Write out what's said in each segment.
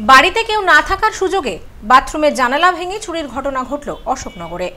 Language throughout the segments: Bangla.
বাড়িতে কেউ না থাকার সুযোগে বাথরুমের জানালা ভেঙে চুরির ঘটনা ঘটল অশোকনগরে।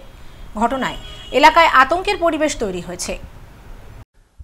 ঘটনায় এলাকায় আতঙ্কের পরিবেশ তৈরি হয়েছে।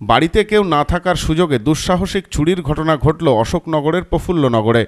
বাড়িতে কেউ না থাকার সুযোগে দুঃসাহসিক চুরির ঘটনা ঘটল অশোকনগরের প্রফুল্লনগরে।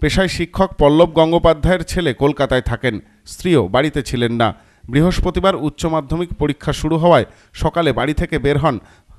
পেশায় শিক্ষক পল্লব গঙ্গোপাধ্যায়ের ছেলে কলকাতায় থাকেন। স্ত্রীও বাড়িতে ছিলেন না। বৃহস্পতিবার উচ্চ মাধ্যমিক পরীক্ষা শুরু হওয়ায় সকালে বাড়ি থেকে বের হন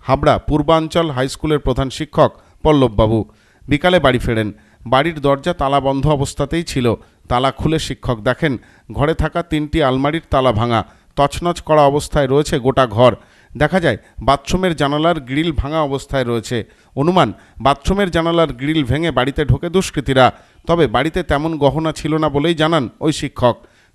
হাবড়া পূর্বাঞ্চল হাইস্কুলের প্রধান শিক্ষক পল্লববাবু। বিকালে বাড়ি ফেরেন। বাড়ির দরজা তালা বন্ধ অবস্থাতেই ছিল। তালা খুলে শিক্ষক দেখেন, ঘরে থাকা তিনটি আলমারির তালা ভাঙা। তছনছ করা অবস্থায় রয়েছে গোটা ঘর। দেখা যায়, বাথরুমের জানালার গ্রিল ভাঙা অবস্থায় রয়েছে। অনুমান, বাথরুমের জানালার গ্রিল ভেঙে বাড়িতে ঢোকে দুষ্কৃতীরা। তবে বাড়িতে তেমন গহনা ছিল না বলেই জানান ওই শিক্ষক।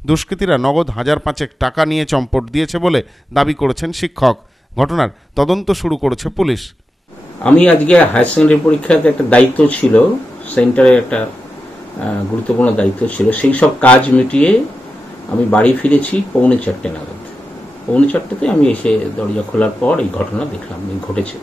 দুষ্কৃতীরা নগদ হাজার পাঁচেক টাকা নিয়ে চম্পট দিয়েছে বলে দাবি করেছেন শিক্ষক। ঘটনার তদন্ত শুরু করেছে পুলিশ। আমি আজকে হায়ার সেকেন্ডারি পরীক্ষাতে একটা দায়িত্ব ছিল। সেন্টারের একটা গুরুত্বপূর্ণ দায়িত্ব ছিল। সেই সব কাজ মিটিয়ে আমি বাড়ি ফিরেছি পৌনে চারটে নাগাদ। পৌনে চারটেতে আমি এসে দরজা খোলার পর এই ঘটনা দেখলাম ঘটেছে।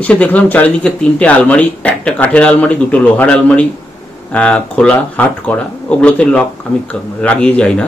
এসে দেখলাম চারিদিকে তিনটে আলমারি, একটা কাঠের আলমারি, দুটো লোহার আলমারি খোলা, হাট করা, ওগুলোতে লক আমি লাগিয়ে যাই না,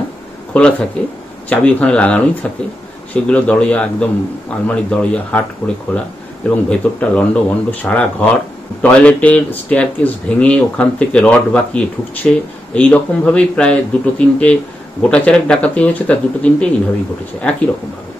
খোলা থাকে, চাবি ওখানে লাগানোই থাকে, সেগুলো দরজা একদম আলমারির দরজা হাট করে খোলা এবং ভেতরটা লন্ড ভন্ড সারা ঘর। টয়লেটের স্টেয়ারকেস ভেঙে ওখান থেকে রড বাঁকিয়ে ঢুকছে এই রকম ভাবেই প্রায় দুটো তিনটে, গোটা চারেক ডাকাতি হয়েছে, তার দুটো তিনটে এইভাবেই ঘটেছে, একই রকমভাবে।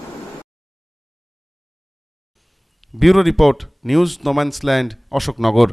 Bureau report, news no man's land, Ashoknagar.